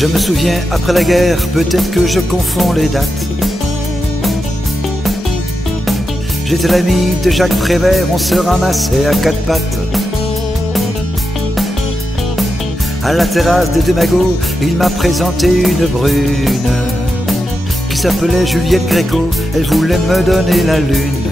Je me souviens, après la guerre, peut-être que je confonds les dates. J'étais l'ami de Jacques Prévert, on se ramassait à quatre pattes. À la terrasse des deux magots, il m'a présenté une brune qui s'appelait Juliette Gréco. Elle voulait me donner la lune.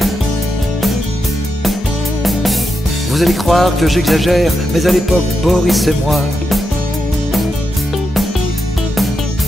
Vous allez croire que j'exagère, mais à l'époque, Boris et moi,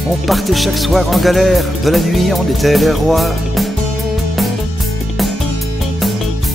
on partait chaque soir en galère, de la nuit on était les rois.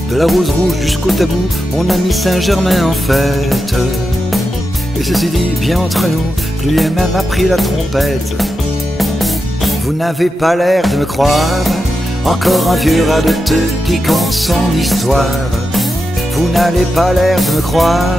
De la rose rouge jusqu'au tabou, on a mis Saint-Germain en fête. Et ceci dit, bien entre nous, lui-même a pris la trompette. Vous n'avez pas l'air de me croire, encore un vieux radoteux qui compte son histoire. Vous n'avez pas l'air de me croire,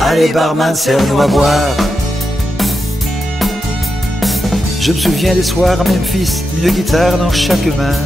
allez barman, serre-nous à boire. Je me souviens des soirs à Memphis, une guitare dans chaque main.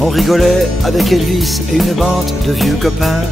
On rigolait avec Elvis et une bande de vieux copains.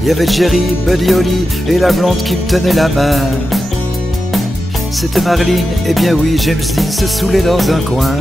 Il y avait Jerry, Buddy Holly et la blonde qui me tenait la main. C'était Marlene, et bien oui, James Dean se saoulait dans un coin.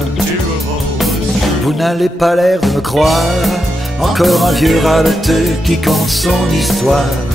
Vous n'allez pas l'air de me croire, encore un vieux raleteux qui compte son histoire.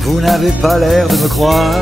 Vous n'avez pas l'air de me croire.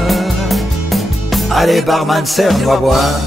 Allez, barman, serre-nous à boire.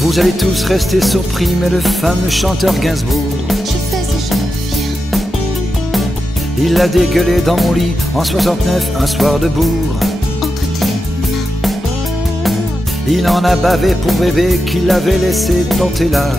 Vous allez tous rester surpris, mais le fameux chanteur Gainsbourg, il l'a dégueulé dans mon lit en 69, un soir de mains. Il en a bavé pour bébé qu'il avait laissé planter là.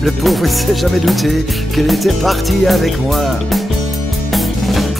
Le pauvre il s'est jamais douté qu'elle était partie avec moi.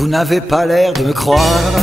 Vous n'avez pas l'air de me croire,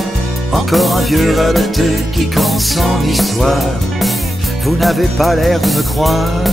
encore un vieux raleteux qui compte son histoire. Vous n'avez pas l'air de me croire.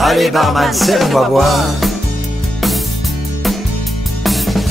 Allez barman, serre-moi boire.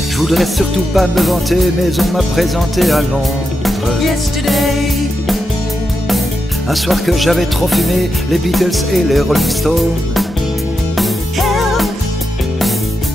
Je voudrais surtout pas me vanter, mais on m'a présenté à Londres. Yesterday, Un soir que j'avais trop fumé les Beatles et les Rolling Stones.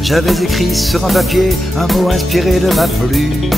J'avais écrit sur un papier un mot inspiré de ma plume.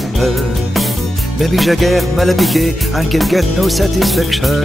Mais Mick Jagger m'a piqué, I can no satisfaction.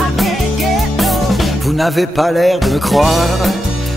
Vous n'avez pas l'air de me croire,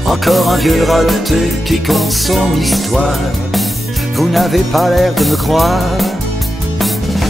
encore un vieux raleteux qui compte son histoire. Vous n'avez pas l'air de me croire.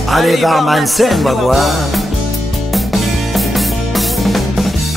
Allez barman, serre-moi boire.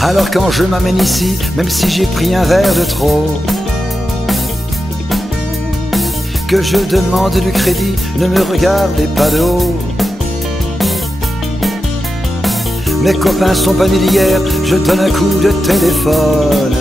Alors quand je m'amène ici, même si j'ai pris un verre de trop, que je demande du crédit, ne me regardez pas de haut. Mes copains sont pas d'hier, je donne un coup de téléphone.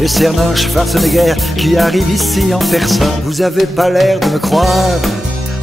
Et Cernoche, Schwarzenegger, qui arrive ici en personne. Vous avez pas l'air de me croire,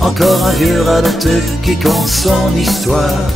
encore un vieux radoteux qui compte son histoire.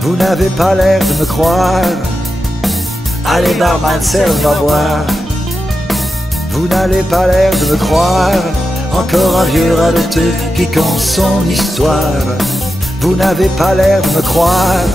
Vous n'avez pas l'air de me croire. Allez barman, serre-moi boire. Vous n'avez pas l'air de me croire, encore un vieux radoteux qui compte son histoire. Vous n'avez pas l'air de me croire.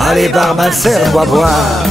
Allez barman, serre-moi boire.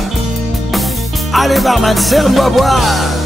Allez barman, serre-moi boire.